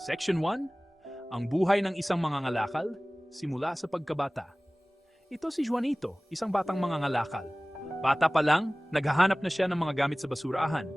Section 1, Ang buhay ng isang mangangalakal simula sa pagkabata. Ito si Juanito, isang batang mangangalakal. Bata pa lang, naghahanap na siya ng mga gamit sa basurahan.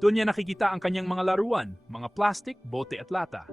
Doon niya nakikita ang kanyang mga laruan, mga plastic, bote at lata.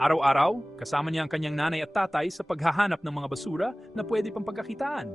Araw-araw, kasama niya ang kanyang nanay at tatay sa paghahanap ng mga basura na pwede pang pagkakitaan.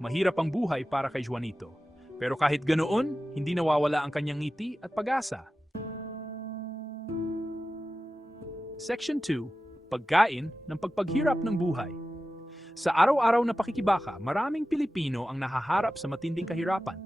Mahirap ang buhay para kay Juanito. Pero kahit ganoon, hindi nawawala ang kanyang ngiti at pag-asa. Section 2, Pagkain ng pagpaghirap ng buhay. Sa araw-araw na pakikibaka, maraming Pilipino ang nahaharap sa matinding kahirapan.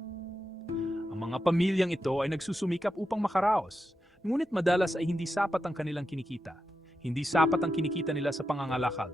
Ang mga pamilyang ito ay nagsusumikap upang makaraos, ngunit madalas ay hindi sapat ang kanilang kinikita. Hindi sapat ang kinikita nila sa pangangalakal.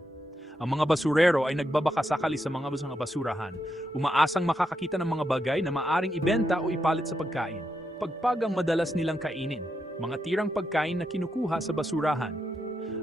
Ang mga basurero ay nagbabakasakali sa mga mga basurahan, umaasang makakakita ng mga bagay na maaring ibenta o ipalit sa pagkain. Pagpag ang madalas nilang kainin, mga tirang pagkain na kinukuha sa basurahan.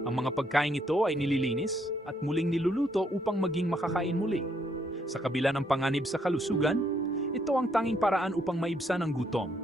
Ang mga pagkain ito ay nililinis at muling niluluto upang maging makakain muli. Sa kabila ng panganib sa kalusugan, ito ang tanging paraan upang maibsan ang gutom.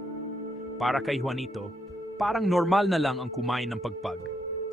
Para kay Juanito, parang normal na lang ang kumain ng pagpag.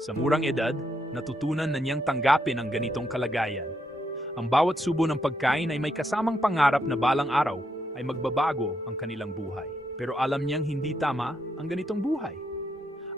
Sa murang edad, natutunan na niyang tanggapin ang ganitong kalagayan. Ang bawat subo ng pagkain ay may kasamang pangarap na balang araw ay magbabago ang kanilang buhay. Pero alam niyang hindi tama ang ganitong buhay.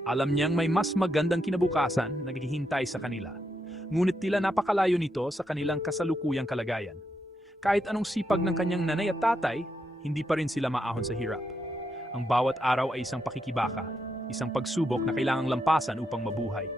Alam niyang may mas magandang kinabukasan na naghihintay sa kanila. Ngunit tila napakalayo nito sa kanilang kasalukuyang kalagayan. Kahit anong sipag ng kanyang nanay at tatay, hindi pa rin sila maahon sa hirap. Ang bawat araw ay isang pakikibaka, isang pagsubok na kailangang lampasan upang mabuhay.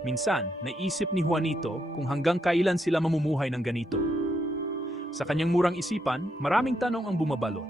Minsan, naisip ni Juanito kung hanggang kailan sila mamumuhay ng ganito. Sa kanyang murang isipan, maraming tanong ang bumabalot.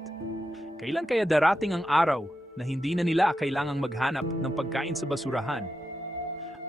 Kailan kaya darating ang araw na hindi na nila kailangang maghanap ng pagkain sa basurahan?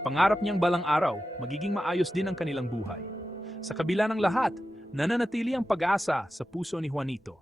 Pangarap niyang balang araw, magiging maayos din ang kanilang buhay. Sa kabila ng lahat, nananatili ang pag-asa sa puso ni Juanito.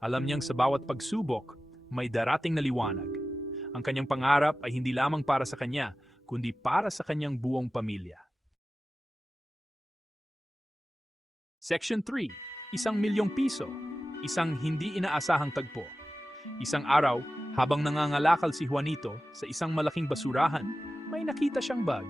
Alam niyang sa bawat pagsubok, may darating na liwanag. Ang kanyang pangarap ay hindi lamang para sa kanya, kundi para sa kanyang buong pamilya. Section 3. Isang milyong piso. Isang hindi inaasahang tagpo. Isang araw, habang nangangalakal si Juanito sa isang malaking basurahan, may nakita siyang bag.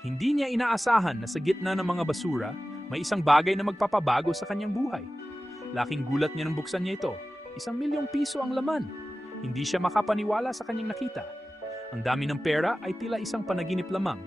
Hindi niya inaasahan na sa gitna ng mga basura, may isang bagay na magpapabago sa kanyang buhay. Laking gulat niya nang buksan niya ito. Isang milyong piso ang laman. Hindi siya makapaniwala sa kanyang nakita. Ang dami ng pera ay tila isang panaginip lamang.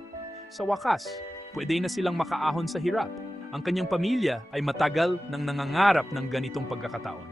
Sa wakas, pwede na silang makaahon sa hirap. Ang kanyang pamilya ay matagal nang nangangarap ng ganitong pagkakataon.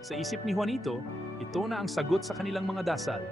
Sa isip ni Juanito, ito na ang sagot sa kanilang mga dasal.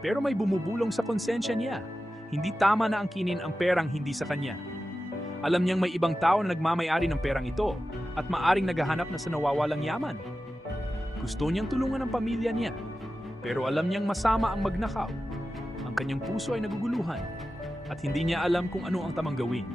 Pero may bumubulong sa konsensya niya. Hindi tama na ang kinin ang perang hindi sa kanya. Alam niyang may ibang tao na nagmamayari ng perang ito at maaring naghahanap na sa nawawalang yaman. Gusto niyang tulungan ang pamilya niya, pero alam niyang masama ang magnakaw. Ang kanyang puso ay naguguluhan at hindi niya alam kung ano ang tamang gawin.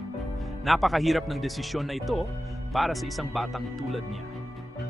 Napakahirap ng desisyon na ito para sa isang batang tulad niya.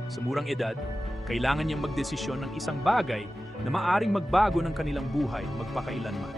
Sa murang edad, kailangan niyang magdesisyon ng isang bagay na maaring magbago ng kanilang buhay magpakailanman.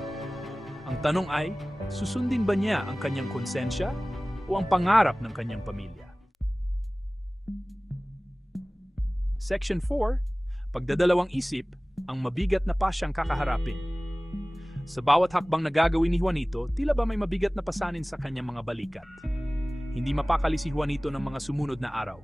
Ang tanong ay, susundin ba niya ang kanyang konsensya o ang pangarap ng kanyang pamilya? Section 4, Pagdadalawang isip, ang mabigat na pasyang kakaharapin. Sa bawat hakbang na gagawin ni Juanito, tila ba may mabigat na pasanin sa kanyang mga balikat. Hindi mapakali si Juanito ng mga sumunod na araw.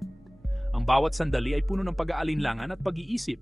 Ang bawat sandali ay puno ng pag-aalinlangan at pag-iisip.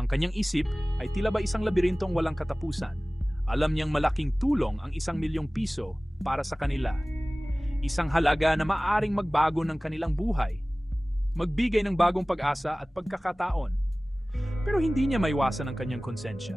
Ang kanyang isip ay tila ba isang labirintong walang katapusan. Alam niyang malaking tulong ang isang milyong piso para sa kanila. Isang halaga na maaring magbago ng kanilang buhay. Magbigay ng bagong pag-asa at pagkakataon. Pero hindi niya maiwasan ang kanyang konsensya.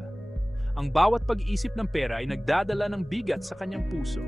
Ang bawat pag-isip ng pera ay nagdadala ng bigat sa kanyang puso.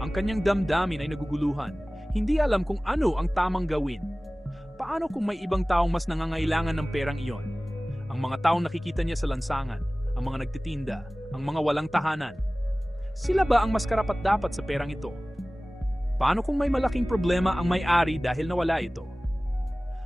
Ang kanyang damdamin ay naguguluhan. Hindi alam kung ano ang tamang gawin. Paano kung may ibang taong mas nangangailangan ng perang iyon? Ang mga taong nakikita niya sa lansangan, ang mga nagtitinda, ang mga walang tahanan. Sila ba ang mas karapat dapat sa perang ito? Paano kung may malaking problema ang may-ari dahil nawala ito?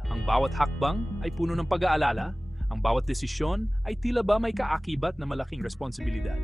Ang bawat hakbang ay puno ng pag-aalala, ang bawat desisyon ay tila ba may kaakibat na malaking responsibilidad.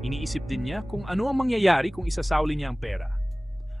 Iniisip din niya kung ano ang mangyayari kung isasawli niya ang pera.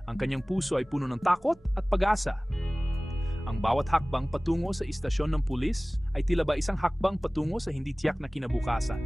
Ang kanyang puso ay puno ng takot at pag-asa. Ang bawat hakbang patungo sa istasyon ng pulis ay tila ba isang hakbang patungo sa hindi tiyak na kinabukasan.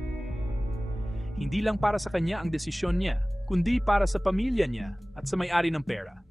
Hindi lang para sa kanya ang desisyon niya, kundi para sa pamilya niya at sa may-ari ng pera.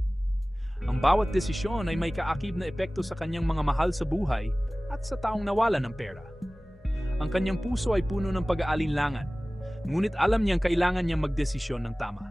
Ang bawat desisyon ay may kaakib na epekto sa kanyang mga mahal sa buhay at sa taong nawala ng pera. Ang kanyang puso ay puno ng pag-aalinlangan, ngunit alam niyang kailangan niyang magdesisyon ng tama.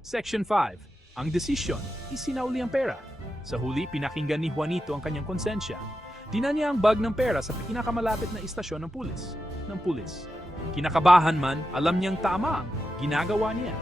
Section 5. Ang desisyon, isinauli ang pera. Sa huli, pinakinggan ni Juanito ang kanyang konsensya. Tina niya ang bag ng pera sa pinakamalapit na istasyon ng pulis. Ng pulis. Kinakabahan man, alam niyang tama ang ginagawa niya.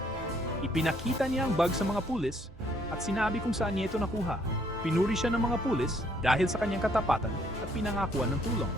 Ipinakita niya ang bag sa mga pulis at sinabi kung saan niya ito nakuha. Pinuri siya ng mga pulis dahil sa kanyang katapatan at pinangakuan ng tulong.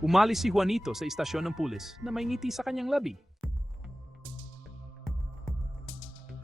Umalis si Juanito sa istasyon ng pulis na may ngiti sa kanyang labi.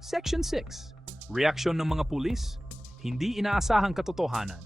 Section 6. Reaksyon ng mga pulis, hindi inaasahang katotohanan.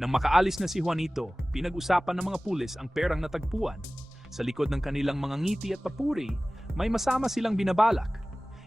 Nang makaalis na si Juanito, pinag-usapan ng mga pulis ang perang natagpuan. Sa likod ng kanilang mga ngiti at papuri, may masama silang binabalak.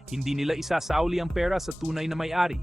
Hindi nila isasauli ang pera sa tunay na may-ari.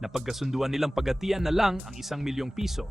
Napagkasunduan nilang pagatian na lang ang isang milyong piso.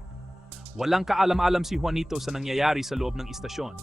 Walang kaalam-alam si Juanito sa nangyayari sa loob ng istasyon.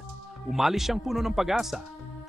Umalis siyang puno ng pag-asa.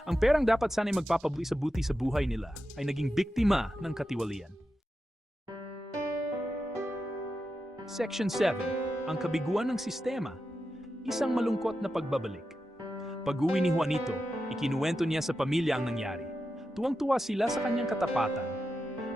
Ang perang dapat sana'y magpapabuti sa buti sa buhay nila ay naging biktima ng katiwalian. Section 7. Ang kabiguan ng sistema. Isang malungkot na pagbabalik. Pag-uwi ni Juanito, ikinuwento niya sa pamilya ang nangyari. Tuwang-tuwa sila sa kanyang katapatan.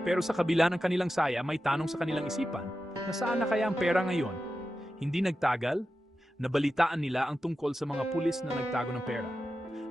Pero sa kabila ng kanilang saya, may tanong sa kanilang isipan, na saan na kaya ang pera ngayon? Hindi nagtagal, nabalitaan nila ang tungkol sa mga pulis na nagtago ng pera.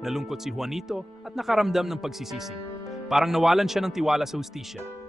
Nalungkot si Juanito at nakaramdam ng pagsisisi. Parang nawalan siya ng tiwala sa hustisya.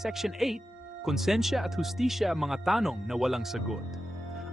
Section 8, Konsensya at Hustisya mga tanong na walang sagot.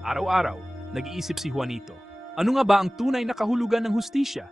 Araw-araw, nag-iisip si Juanito. Ano nga ba ang tunay na kahulugan ng hustisya?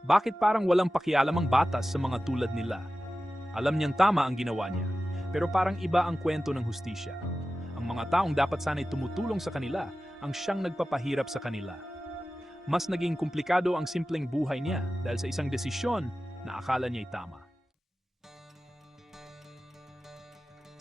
Bakit parang walang pakialam ang batas sa mga tulad nila? Alam niyang tama ang ginawa niya, pero parang iba ang kwento ng hustisya. Ang mga taong dapat sana'y tumutulong sa kanila ang siyang nagpapahirap sa kanila. Mas naging komplikado ang simpleng buhay niya dahil sa isang desisyon na akala niya'y tama.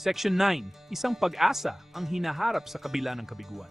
Section 9. Isang pag-asa ang hinaharap sa kabila ng kabiguan.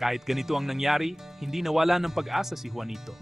Kahit ganito ang nangyari, hindi nawala ng pag-asa si Juanito.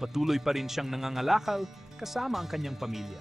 Patuloy pa rin siyang nangangalakal kasama ang kanyang pamilya.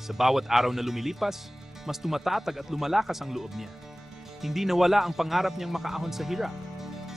Sa bawat araw na lumilipas, mas tumatatag at lumalakas ang loob niya. Hindi nawala ang pangarap niyang makaahon sa hirap.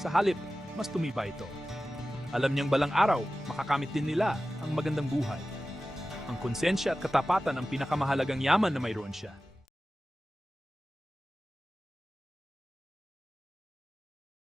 Sa halip, mas tumiba ito. Alam niyang balang araw, makakamit din nila ang magandang buhay. Ang konsensya at katapatan ang pinakamahalagang yaman na mayroon siya.